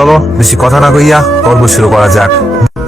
চলো, বেশি কথা না কইয়া গল্প শুরু করা যাক।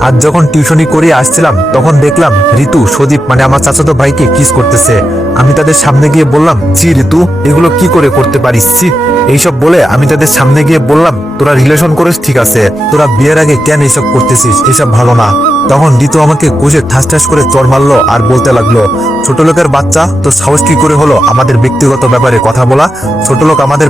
আজ যখন টিউশনি করে আসছিলাম, তখন দেখলাম ঋতু, সদীপ মানে আমার চাচাতো ভাইকে কিস করতেছে। আমি তাদের সামনে গিয়ে বললাম জি ঋতু, এগুলো কি করে করতে পারিস? ছি। এইসব বলে আমি তাদের সামনে গিয়ে বললাম, তোরা রিলেশন করিস, ঠিক আছে। তোরা বিয়ের আগে কেন এইসব করতেছিস? এসব ভালো না। তখন ঋতু আমাকে কোষে ঠাস ঠাস করে চড় মারলো আর বলতে লাগল, ছোট লোকের বাচ্চা তো সাহস কি করে হলো আমাদের ব্যক্তিগত ব্যাপারে কথা বলা? ছোট লোক আমাদের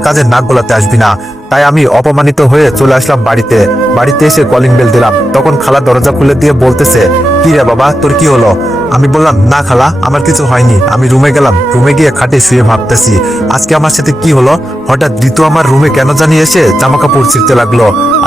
কাজে নাক গলাতে আসবি না। তাই আমি অপমানিত হয়ে চলে আসলাম বাড়িতে। বাড়িতে এসে কলিং বেল দিলাম। তখন খালা দরজা খুলে দিয়ে বলতেছে, কি রে বাবা, তোর কি হলো? আমি বললাম, না খালা, আমার কিছু হয়নি। আমি রুমে গেলাম। রুমে গিয়ে খাটে শুয়ে ভাবতেছি, আজকে আমার সাথে কি হলো? হঠাৎ ঋতু আমার রুমে কেন জানি এসে জামা কাপড় ছিঁড়তে লাগল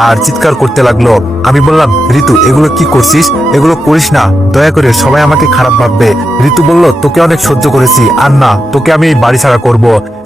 আর চিৎকার করতে লাগল। আমি বললাম, ঋতু, এগুলো কি করছিস? এগুলো করিস না। দয়া করে সবাই আমাকে খারাপ ভাববে। ঋতু বলল, তোকে অনেক সহ্য করেছি, আর না, তোকে আমি এই বাড়ি ছাড়া করব।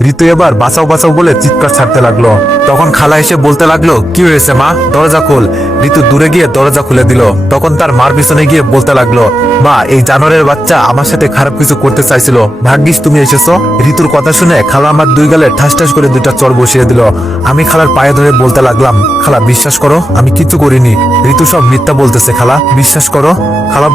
ঋতু এবার, বাঁচাও বাঁচাও, বলে চিৎকার ছাড়তে লাগল। তখন খালা এসে বলতে লাগল, কি হয়েছে মা? দরজা খোল। ঋতু দূরে গিয়ে দরজা খুলে দিল। তখন তার মার পিছনে গিয়ে বলতে লাগল, মা, এই জানোয়ারের বাচ্চা আমার সাথে খারাপ কিছু করতে চাইছিল। ভাগ্যিস তুমি এসেছ। ঋতুর কথা শুনে খালা আমার দুই গালে ঠাস ঠাস করে দুইটা চর বসিয়ে দিল। আমি খালার পায়ে ধরে বলতে লাগলাম, খালা, বিশ্বাস করো, আমি কিছু করিনি। ঋতু সব মিথ্যা বলতেছে, খালা, বিশ্বাস করো। খালা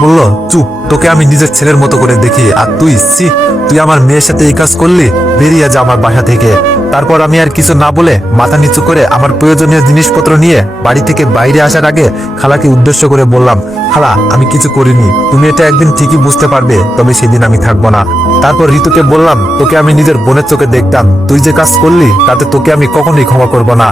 বলল, চুপ, তোকে আমি নিজের ছেলের মতো করে দেখি। আর তুই সি তুই আমার মেয়ের সাথে এই কাজ করলি? বেরিয়ে যা আমার বাসা থেকে। তারপর আমি আর কিছু না বলে মাথা নিচু করে আমার প্রয়োজনীয় জিনিসপত্র নিয়ে বাড়ি থেকে বাইরে আসার আগে খালাকে উদ্দেশ্য করে বললাম, খালা, আমি কিছু করিনি। তুমি এটা একদিন ঠিকই বুঝতে পারবে, তবে সেদিন আমি থাকব না। তারপর ঋতুকে বললাম, তোকে আমি নিজের বোনের চোখে দেখতাম। তুই যে কাজ করলি, তাতে তোকে আমি কখনোই ক্ষমা করব না।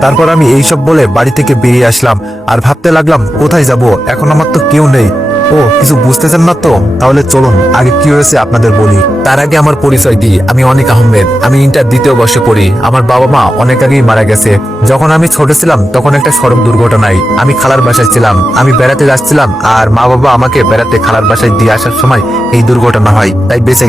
তারপর আমি এইসব বলে বাড়ি থেকে বেরিয়ে আসলাম। আর ভাবতে লাগলাম, কোথায় যাব? এখন আমার তো কেউ নেই। ও, কিছু বুঝতেছেন না তো? তাহলে চলুন, আগে কি হয়েছে আপনাদের বলি। তার আগে আমার পরিচয় দিই, আমি অনেক আহমেদ। আমি ইন্টার দ্বিতীয় বর্ষে পড়ি। আমার বাবা মা অনেক আগেই মারা গেছে। যখন আমি ছোট ছিলাম, তখন একটা সড়ক দুর্ঘটনায় আমি খালার বাসায় ছিলাম। আমি বেড়াতে যাচ্ছিলাম, আর মা বাবা আমাকে বেড়াতে খালার বাসায় দিয়ে আসার সময় এই দুর্ঘটনা হয়, তাই বেঁচে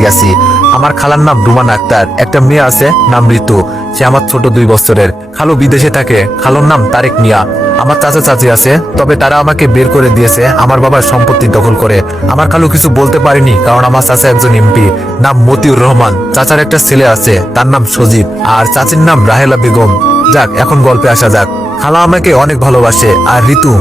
গেছি। আমার খালার নাম রুমান আক্তার। একটা মেয়ে আছে, নাম ঋতু। সে আমার ছোট দুই বছরের। খালু বিদেশে থাকে। খালুর নাম তারেক মিয়া। আমার চাচা চাচি আছে, তবে তারা আমাকে বের করে দিয়েছে, আমার বাবার সম্পত্তি দখল করে। আমার খালু কিছু বলতে পারেনি, কারণ আমার চাচা একজন এমপি। নাম মতিউর রহমান। চাচার একটা ছেলে আছে, তার নাম সজীব আর চাচির নাম রাহেলা বেগম। যাক, এখন গল্পে আসা যাক। খালা আমাকে অনেক ভালোবাসে, আর ঋতু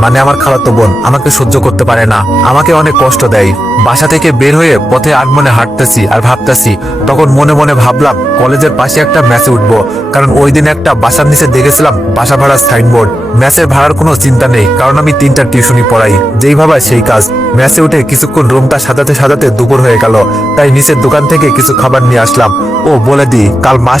মানে আমার খালাতো বোন, আমাকে সহ্য করতে পারে না। আমাকে অনেক কষ্ট দেয়। বাসা থেকে বের হয়ে পথে আগমনে হাঁটতেছি আর ভাবতেছি, তখন মনে মনে ভাবলাম, কলেজের পাশে একটা ম্যাচে উঠবো। কারণ ওই দিন একটা বাসার নিচে দেখেছিলাম, বাসা ভাড়ার সাইনবোর্ড। ম্যাচের ভাড়ার কোনো চিন্তা নেই, কারণ আমি তিনটা টিউশনি পড়াই, যেই ভাবা সেই কাজ। ম্যাচে উঠে কিছুক্ষণ রুমটা সাজাতে সাজাতে দুপুর হয়ে গেল। তাই নিচের দোকান থেকে কিছু খাবার নিয়ে আসলাম। ও বলে দি, কাল মাস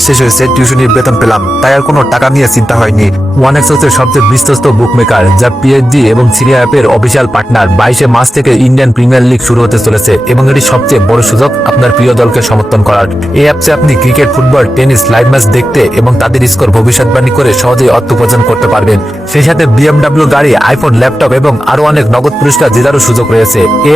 শেষ হয়েছে টিউশনির বেতন পেলাম। তাই আর কোনো টাকা নিয়ে চিন্তা হয়নি। ওয়ান এক্স হচ্ছে সবচেয়ে বিশ্বস্ত বুকমেকার যা পিএইচডি এবং সিরিয়া অ্যাপের অফিসিয়াল পার্টনার বাইশে মাস থেকে ইন্ডিয়ান প্রিমিয়ার লিগ শুরু হতে চলেছে এবং এটি সবচেয়ে বড় সুযোগ আপনার প্রিয় দলকে সমর্থন করার। এই অ্যাপসে আপনি cricket football tennis live match দেখতে এবং তাদের স্কোর ভবিষ্যৎবাণী করে সহজেই অর্থ উপার্জন করতে পারবেন। সেই সাথে বিএমডাব্লিউ গাড়ি আইফোন ল্যাপটপ এবং আরও অনেক নগদ পুরস্কার জেতারও সুযোগ রয়েছে। এই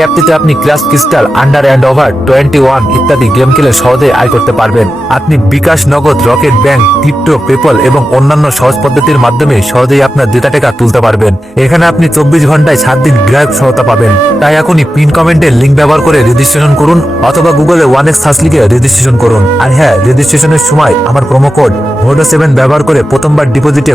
অ্যাপটিতে আপনি class crystal, under and over, twenty one ইত্যাদি গেম খেলে সহজেই আয় করতে পারবেন। আপনি বিকাশ, নগদ, রকেট, ব্যাংক, ক্রিপ্টো পেপল এবং অন্যান্য সহজ পদ্ধতির মাধ্যমে সহজেই আপনার ডেটা টাকা তুলতে পারবেন। এখানে আপনি চব্বিশ ঘন্টায় সাত দিন গ্রাহক সহায়তা পাবেন। তাই এখনই পিন কমেন্টের লিঙ্ক ব্যবহার করে রেজিস্ট্রেশন করুন অথবা গুগলে ওয়ান এক্স সার্চ লিখে রেজিস্ট্রেশন করুন। আর হ্যাঁ রেজিস্ট্রেশনের সময় আমার প্রোমো কোড ভোডো সেভেন ব্যবহার করে প্রথমবার ডিপোজিটে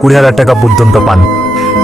কুড়ি হাজার টাকা পর্যন্ত পান।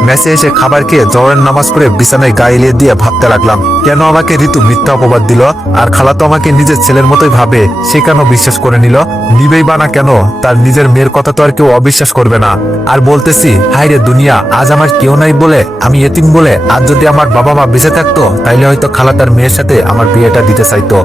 মেসে এসে খাবার খেয়ে জহরের নামাজ পড়ে বিছানায় গায়ে দিয়ে ভাবতে লাগলাম, কেন আমাকে ঋতু মিথ্যা অপবাদ দিল? আর খালা তো আমাকে নিজের ছেলের মতোই ভাবে, সে কেন বিশ্বাস করে নিল? নিবেই বা না কেন, তার নিজের মেয়ের কথা তো আর কেউ অবিশ্বাস করবে না। আর বলতেছি হাই রে দুনিয়া, আজ আমার কেউ নাই বলে, আমি এতিম বলে, আজ যদি আমার বাবা মা বেঁচে থাকতো, তাইলে হয়তো খালা তার মেয়ের সাথে আমার বিয়েটা দিতে চাইতো।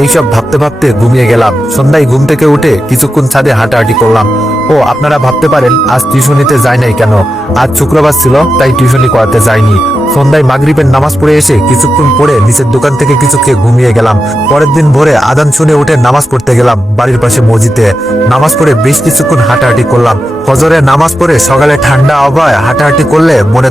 এইসব ভাবতে ভাবতে ঘুমিয়ে গেলাম। সন্ধ্যায় ঘুম থেকে উঠে কিছুক্ষণ ছাদে হাঁটাহাঁটি করলাম। ও, আপনারা ভাবতে পারেন, আজ টিউশনিতে যাই নাই কেন? আজ শুক্রবার ছিল, তাই টিউশনি করাতে যাইনি। সন্ধ্যায় মাগরিবের নামাজ পড়ে এসে কিছুক্ষণ পরে নিচের দোকান থেকে কিছু খেয়ে ঘুমিয়ে গেলাম। পরের দিন ভোরে আদান শুনে উঠে নামাজ পড়তে গেলাম বাড়ির পাশে মসজিদে। নামাজ পড়ে বেশ কিছুক্ষণ হাঁটাহাঁটি করলাম। ফজরে নামাজ পড়ে সকালে ঠান্ডা আবহাওয়ায় হাঁটাহাঁটি করলে মনে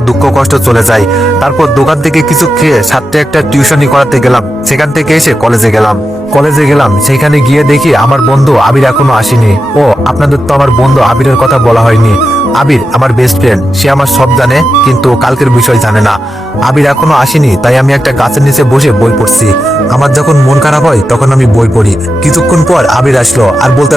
দুঃখ কষ্ট চলে যায়। তারপর দোকান থেকে কিছু খেয়ে সাতটা একটা টিউশনি করাতে গেলাম। সেখান থেকে এসে কলেজে গেলাম। কলেজে গেলাম, সেখানে গিয়ে দেখি আমার বন্ধু আবির এখনও আসেনি। ও, আপনাদের তো আমার বন্ধু আবিরের কথা বলা হয়নি। আবির আমার বেস্ট ফ্রেন্ড সে আমার সব জানে, কিন্তু কালকের বিষয় জানে না। আবির এখনও আসেনি, তাই আমি একটা গাছের নিচে বসে বই পড়ছি। আমার যখন মন খারাপ হয়, তখন আমি বই পড়ি। কিছুক্ষণ পর আবির আসলো আর বলতে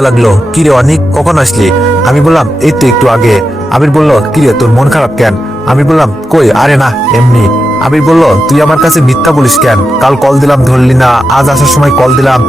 লাগল কিরে অনেক, কখন আসলি? আমি বললাম, এই তো একটু আগে। আবির বলল কিরে তোর মন খারাপ কেন? আমি বললাম, কই, আরে না, এমনি। আবির বলল, তুই আমার কাছে মিথ্যা বলিস কেন? কাল কল দিলাম, ধরলি না, আজ আসার সময় কল দিলাম,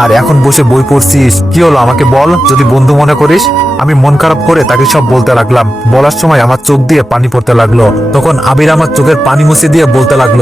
আর এখন বসে বই পড়ছিস। কি হলো, আমাকে বল, যদি বন্ধু মনে করিস? আমি মন খারাপ করে তাকে সব বলতে লাগলাম। বলার সময় আমার চোখ দিয়ে পানি পড়তে লাগল। তখন আবির আমার চোখের পানি মুছে দিয়ে বলতে লাগল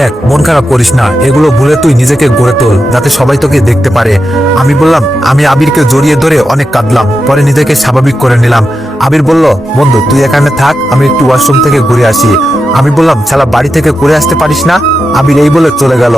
দেখ, মন খারাপ করিস না, এগুলো ভুলে তুই নিজেকে গড়ে তোল, যাতে সবাই তোকে দেখতে পারে। আমি বললাম, আমি আবিরকে জড়িয়ে ধরে অনেক কাঁদলাম, পরে নিজেকে স্বাভাবিক করে নিলাম। আবির বলল, বন্ধু, তুই এখানে থাক, আমি একটু ওয়াশরুম থেকে ঘুরে আসি। আমি বললাম, শালা, বাড়ি থেকে করে আসতে পারিস না? আবির এই বলে চলে গেল।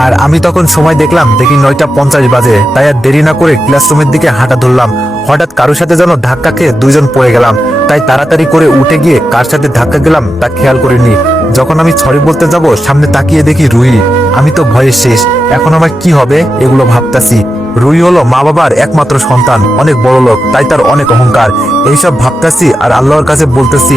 আর আমি তখন সময় দেখলাম, দেখি নয়টা পঞ্চাশ বাজে, তাই আর দেরি না করে ক্লাসরুমের দিকে হাঁটা ধরলাম। হঠাৎ কারোর সাথে যেন ধাক্কা খেয়ে দুইজন পড়ে গেলাম। তাই তাড়াতাড়ি করে উঠে গিয়ে কার সাথে ধাক্কা গেলাম তা খেয়াল করিনি। যখন আমি সরি বলতে যাব, সামনে তাকিয়ে দেখি রুই। আমি তো ভয়ে শেষ। এখন আমার কি হবে? এগুলো ভাবতাছি। রুই হলো মা বাবার একমাত্র সন্তান, অনেক বড় লোক, তাই তার অনেক অহংকার। এইসব ভাবতাছি আর আল্লাহর কাছে বলতেছি,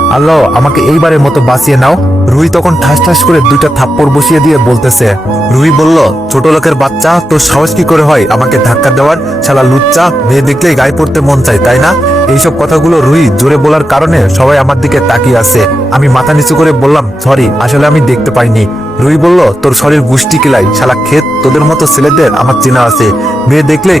আল্লাহ, আমাকে এইবারের মতো বাঁচিয়ে নাও। রুই তখন ঠাস ঠাস করে দুইটা থাপ্পড় বসিয়ে দিয়ে বলতেছে, রুই বলল, ছোট লোকের বাচ্চা, তোর সাহস কি করে হয় আমাকে ধাক্কা দেওয়ার? শালা লুচ্চা, মেয়ে দেখলেই গায়ে পড়তে মন চায়, তাই না? এইসব কথাগুলো রুই জোরে বলার কারণে সবাই আমার দিকে তাকিয়ে আছে। আমি মাথা নিচু করে বললাম, সরি, আসলে আমি দেখতে পাইনি। রুই বলল, তোর শরীর গুষ্টি কিলাই, শালা ক্ষেত, তোদের মতো ছেলেদের আমার চেনা আছে। মেয়ে দেখলেই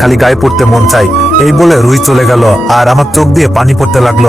খালি গায়ে পড়তে মন চাই এই বলে রুই চলে গেল, আর আমার চোখ দিয়ে পানি পড়তে লাগল।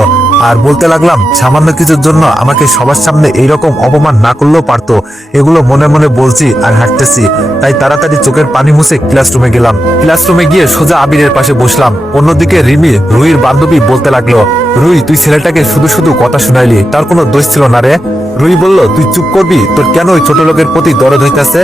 আর বলতে লাগলাম, সামান্য কিছুর জন্য আমাকে সবার সামনে এইরকম অপমান না করলেও পারতো। এগুলো মনে মনে বলছি আর হাঁটতেছি। তাই তাড়াতাড়ি চোখের পানি মুছে ক্লাসরুমে গেলাম। ক্লাসরুমে গিয়ে সোজা আবিরের পাশে বসলাম। অন্যদিকে রিমি রুইর বান্ধবী বলতে লাগল রুই তুই ছেলেটাকে শুধু শুধু কথা শুনাইলি, তার কোনো দোষ ছিল না রে? রুই বলল, তুই চুপ করবি? তোর কেন ওই ছোট লোকের প্রতি দরদ হইতাছে?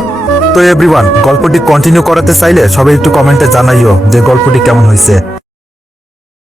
তো এভরিওয়ান গল্পটি কন্টিনিউ করাতে চাইলে সবাই একটু কমেন্টে জানাইও যে গল্পটি কেমন হয়েছে